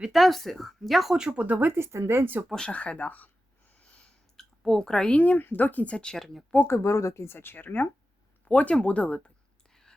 Вітаю всіх! Я хочу подивитись тенденцію по шахедах по Україні до кінця червня. Поки беру до кінця червня, потім буде липень.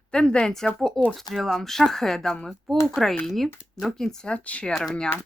Тенденція по обстрілам шахедами по Україні до кінця червня.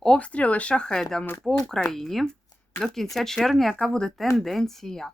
Обстріли шахедами по Україні до кінця червня, яка буде тенденція?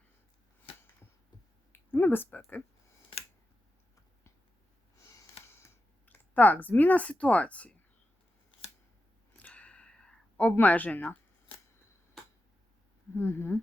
Небезпеки. Так, зміна ситуації. Обмежена. Угу.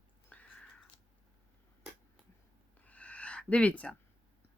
Дивіться,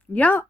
я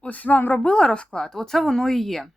ось вам робила розклад, оце воно і є.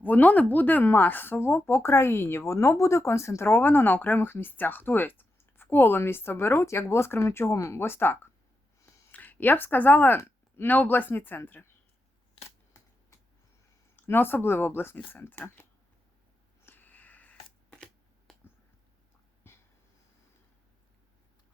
Воно не буде масово по країні, воно буде концентровано на окремих місцях. Тобто, в коло місто беруть, як було з Кременчугом, ось так. Я б сказала, не обласні центри. Не особливо обласні центри.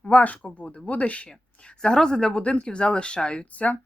Важко буде, буде ще. Загрози для будинків залишаються.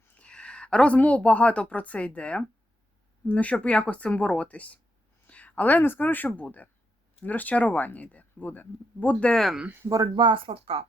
Розмов багато про це йде. Ну, щоб якось цим боротись. Але я не скажу, що буде. Розчарування йде. Буде. Буде боротьба слабка.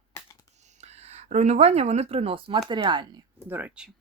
Руйнування вони приносять матеріальні, до речі.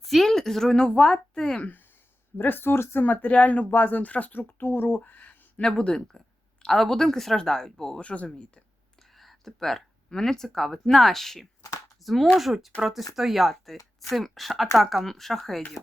Ціль зруйнувати ресурси, матеріальну базу, інфраструктуру, не будинки. Але будинки страждають, бо ви ж розумієте. Тепер мене цікавить, наші зможуть протистояти цим атакам шахедів.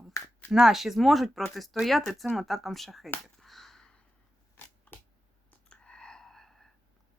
Наші зможуть протистояти цим атакам шахедів.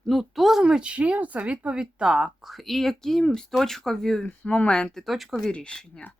Ну, туз мечів це відповідь так. І якісь точкові моменти, точкові рішення.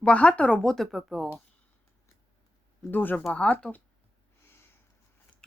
Багато роботи ППО. Дуже багато.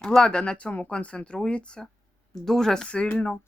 Влада на цьому концентрується дуже сильно.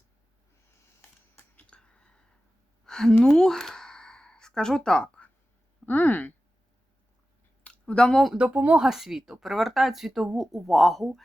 Ну, скажу так. м Вдамо- Допомога світу привертає світову увагу,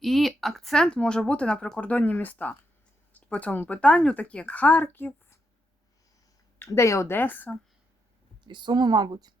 і акцент може бути на прикордонні міста. По цьому питанню, такі як Харків, де і Одеса, і Суми, мабуть.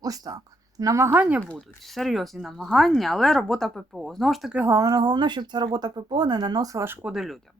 Ось так. Намагання будуть, серйозні намагання, але робота ППО. Знову ж таки, головне, головне, щоб ця робота ППО не наносила шкоди людям.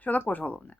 Що також головне.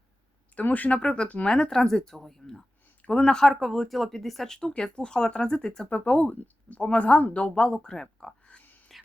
Тому що, наприклад, в мене транзит цього гімна. Коли на Харків летіло 50 штук, я слухала транзит, і це ППО по мозгам довбало крепко.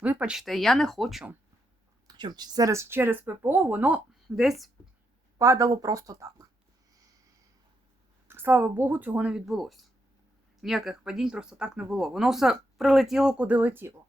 Вибачте, я не хочу, щоб через, через ППО воно десь падало просто так. Слава Богу, цього не відбулося. Ніяких падінь просто так не було. Воно все прилетіло, куди летіло.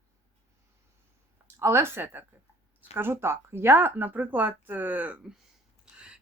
Але все-таки, скажу так, я, наприклад, е,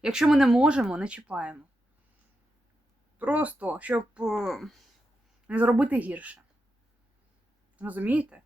якщо ми не можемо, не чіпаємо. Просто, щоб е, не зробити гірше. Розумієте?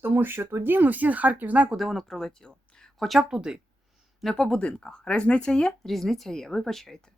Тому що тоді ми всі Харків знаємо, куди воно прилетіло. Хоча б туди. Не по будинках. Різниця є? Різниця є, вибачайте.